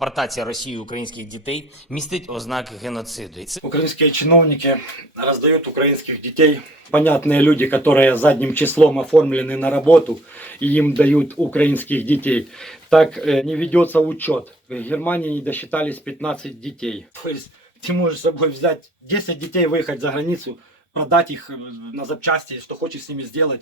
Депортація Росії українських дітей містить ознаки геноциду. І це Украинские чиновники раздают украинских детей. Понятные люди, которые задним числом оформлены на работу, и им дают украинских детей. Так э, не ведется учет. В Германии не досчитались 15 детей. То есть ты можешь с собой взять 10 детей, выехать за границу, продать их э, на запчасти, что хочешь с ними сделать,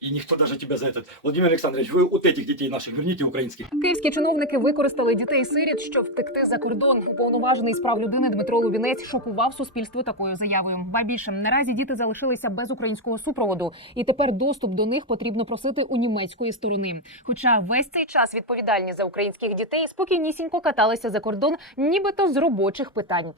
и никто даже тебя за это. Владимир Александрович, вы вот этих детей наших верните украинских. Київські чиновники використали дітей сиріт, щоб втекти за кордон. Уповноважений з прав людини Дмитро Лубінець шокував суспільство такою заявою. Ба більше наразі діти залишилися без українського супроводу, і тепер доступ до них потрібно просити у німецької сторони. Хоча весь цей час відповідальні за українських дітей спокійнісінько каталися за кордон, нібито з робочих питань.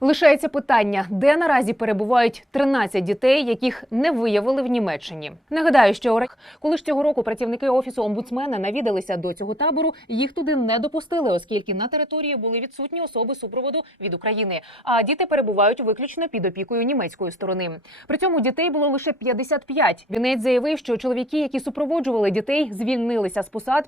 Лишається питання, де наразі перебувають 13 дітей, яких не виявили в Німеччині. Нагадаю, що коли ж цього року працівники офісу омбудсмена навідалися до цього табору, їх туди не допустили, оскільки на території були відсутні особи супроводу від України. А діти перебувають виключно під опікою німецької сторони. При цьому дітей було лише 55. Вінець заявив, що чоловіки, які супроводжували дітей, звільнилися з посад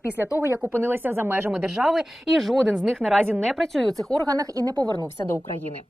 після того, як опинилися за межами держави, і жоден з них наразі не працює у цих органах і не повернувся до України.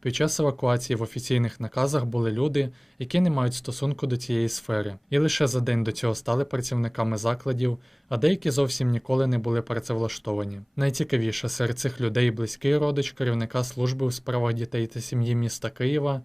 Під час евакуації в офіційних наказах були люди, які не мають стосунку до цієї сфери, і лише за день до цього стали працівниками закладів, а деякі зовсім ніколи не були працевлаштовані. Найцікавіше серед цих людей близький родич керівника служби у справах дітей та сім'ї міста Києва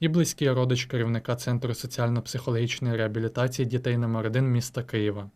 і близький родич керівника Центру соціально-психологічної реабілітації дітей номер 1 міста Києва.